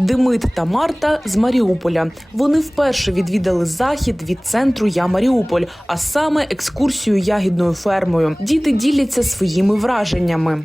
Демид та Марта з Маріуполя. Вони вперше відвідали захід від центру Я Маріуполь, а саме екскурсію ягідною фермою. Діти діляться своїми враженнями.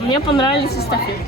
Мне понравились эстафеты.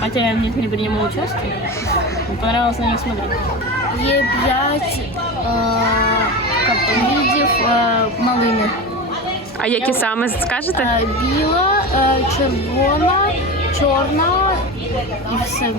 Хотя я в них не принимал участие. Мне понравилось на них смотреть. Є п'ять е, видів е, малини. А які саме скажете? Е, Біла, е, червона, чорна і все.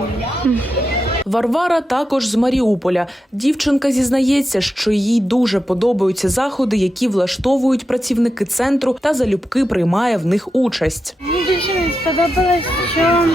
Варвара також з Маріуполя. Дівчинка зізнається, що їй дуже подобаються заходи, які влаштовують працівники центру, та залюбки приймає в них участь. Мені дуже сподобалось, що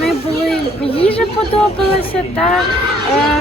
ми були їжа подобалася та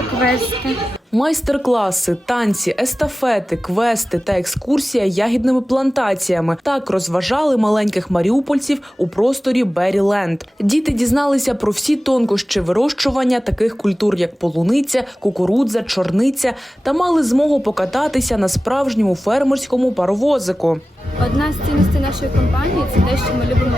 квести. Майстер-класи, танці, естафети, квести та екскурсія ягідними плантаціями так розважали маленьких маріупольців у просторі Беріленд. Діти дізналися про всі тонкощі вирощування таких культур, як полуниця, кукурудза, чорниця, та мали змогу покататися на справжньому фермерському паровозику. Одна з цінностей нашої компанії це те, що ми любимо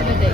людей.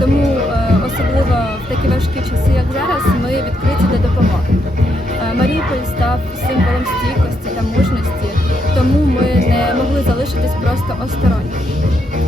Тому е, особливо в такі важкі часи, як зараз, ми відкриті до допомоги. Е, Маріуполь став символом стійкості та мужності, тому ми не могли залишитись просто осторонь.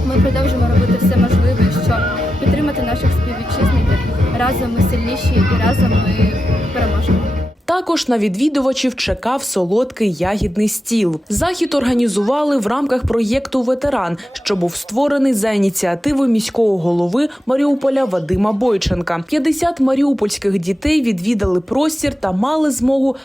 Ми продовжуємо робити все можливе, щоб підтримати наших співвітчизників. Разом ми сильніші і разом ми переможемо. Також на відвідувачів чекав солодкий ягідний стіл. Захід організували в рамках проєкту Ветеран, що був створений за ініціативи міського голови Маріуполя Вадима Бойченка. 50 маріупольських дітей відвідали простір та мали змогу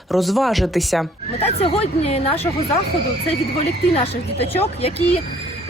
розважитися. Мета сьогодні нашого заходу це відволікти наших діточок, які,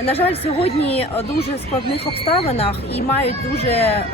на жаль, сьогодні в дуже складних обставинах і мають дуже е,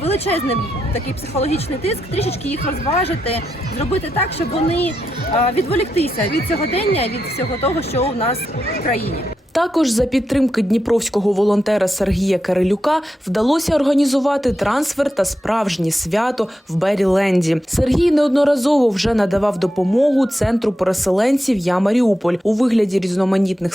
величезний такий психологічний тиск, трішечки їх розважити, зробити так, щоб вони е, відволіктися від сьогодення, від всього того, що у нас в країні. Також за підтримки дніпровського волонтера Сергія Кирилюка вдалося організувати трансфер та справжнє свято в Беріленді. Сергій неодноразово вже надавав допомогу центру переселенців Я Маріуполь у вигляді різноманітних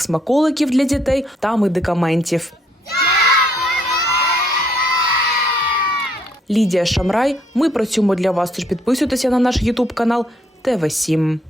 смаколиків для дітей та медикаментів. Лідія Шамрай. Ми працюємо для вас. Тож підписуйтеся на наш Ютуб канал ТВ 7